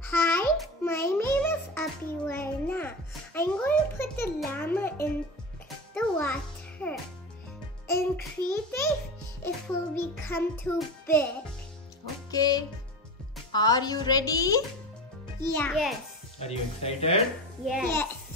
Hi, my name is Abhivadana. I'm going to put the llama in the water. In three days, it will become too big. Okay. Are you ready? Yeah. Yes. Are you excited? Yes. yes.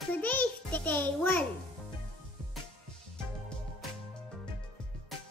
Today's day one.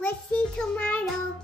Let's see tomorrow.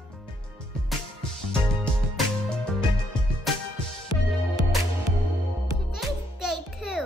Today's day two.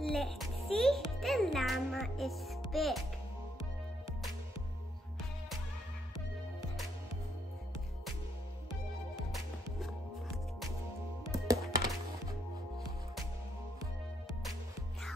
Let's see the llama is big.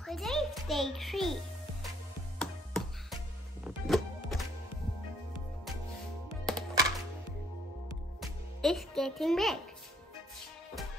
Today's day three. It's getting big.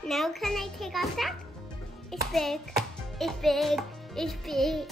Now can I take off that? It's big. It's big. It's big.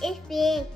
It's big.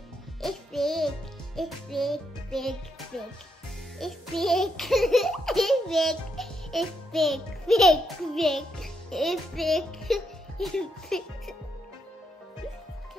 It's big. It's big. Big. Big. It's big. it's big. It's big. Big. Big. It's big. It's big.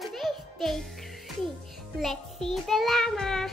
Today's day three. Let's see the llama.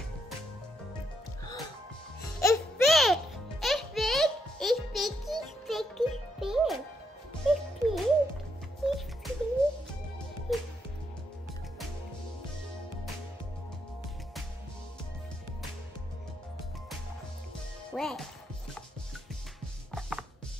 Wet.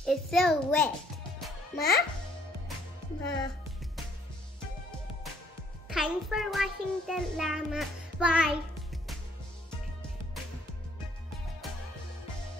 It's so wet. Ma? Ma. Time for watching the llama. Bye.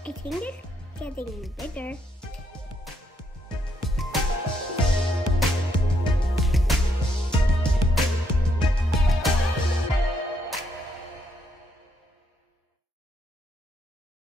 I think it's getting bigger.